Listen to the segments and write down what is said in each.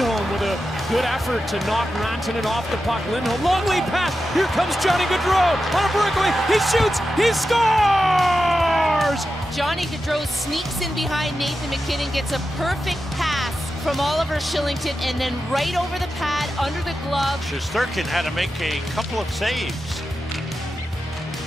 Lindholm with a good effort to knock Rantanen off the puck. Lindholm, long lead pass. Here comes Johnny Gaudreau on a breakaway. He shoots. He scores. Johnny Gaudreau sneaks in behind Nathan MacKinnon, gets a perfect pass from Oliver Kylington, and then right over the pad, under the glove. Shesterkin had to make a couple of saves.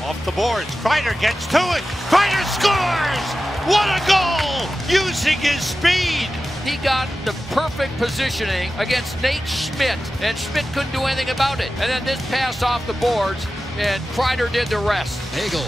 Off the boards, Kreider gets to it. Kreider scores! What a goal! Using his speed. He got the perfect positioning against Nate Schmidt, and Schmidt couldn't do anything about it. And then this pass off the boards, and Kreider did the rest. Hagel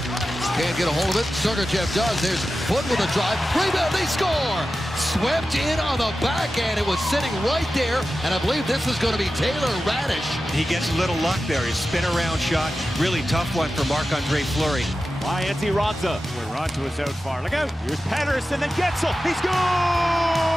can't get a hold of it. Sergachev does. There's Foote with a drive. Rebound, they score! Swept in on the backhand. It was sitting right there, and I believe this is going to be Taylor Raddysh. He gets a little luck there. His spin around shot. Really tough one for Marc-Andre Fleury. By Antti Raanta. Where Raanta is out far. Look out. Here's Pettersson, then Guentzel. He scores!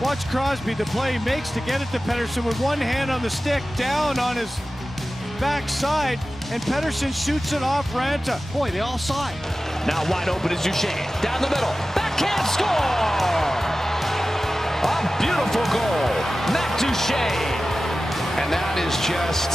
Watch Crosby, the play he makes to get it to Pettersson with one hand on the stick, down on his backside, and Pettersson shoots it off Raanta. Boy, they all saw it. Now wide open is Duchene. Down the middle. Backhand score! A beautiful goal. Matt Duchene. And that is just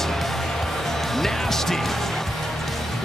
nasty.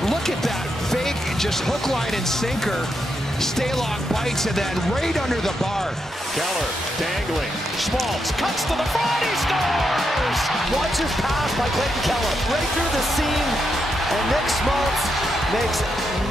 Look at that fake, just hook, line, and sinker. Stalock bites and then right under the bar. Keller dangling. Schmaltz cuts to the front. He scores! Watch his pass by Clayton Keller. Right through the seam. And Nick Schmaltz makes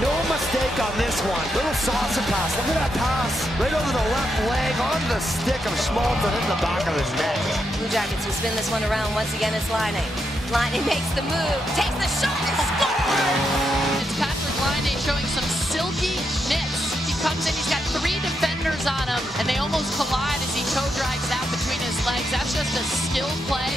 no mistake on this one. Little saucer pass. Look at that pass. Right over the left leg, onto the stick of Schmaltz and in the back of his neck. Blue Jackets will spin this one around. Once again, it's Laine. Laine makes the move, takes the shot, and scores! It's Patrik Laine showing some silky mitts. He comes in, he's got three defenders on him, and they almost collide as he toe drags that between his legs. That's just a skill play.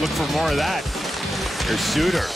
Look for more of that. There's Suter.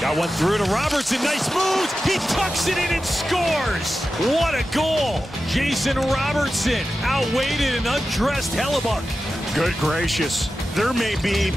Got one through to Robertson. Nice moves. He tucks it in and scores. What a goal. Jason Robertson outweighted an undressed Hellebuyck. Good gracious. There may be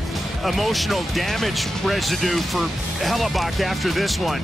emotional damage residue for Hellebuyck after this one.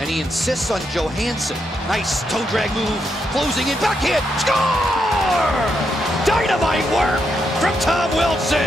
And he insists on Johansson. Nice toe drag move. Closing in. Backhand. Score! Dynamite work from Tom Wilson.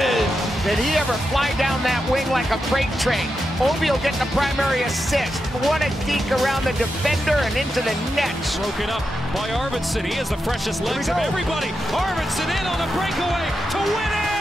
Did he ever fly down that wing like a freight train? Ovi will get the primary assist. What a deke around the defender and into the net. Broken up by Arvidsson. He has the freshest legs of everybody. Arvidsson in on a breakaway to win it!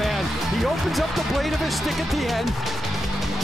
Man. He opens up the blade of his stick at the end.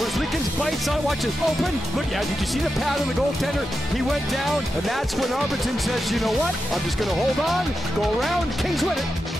Merzlikins bites on, watch it, open. Look, yeah, did you see the pad on the goaltender? He went down, and that's when Arvidsson says, you know what? I'm just going to hold on, go around, Kings win it.